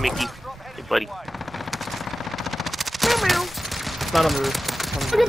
Mickey. Hey, buddy. It's not on the roof. On the roof.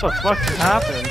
What the fuck happened?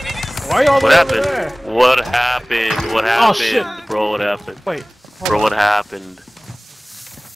Why are y'all What over happened? there? What happened? What happened? Oh, shit. Bro, what happened? Wait. Bro, on. what happened?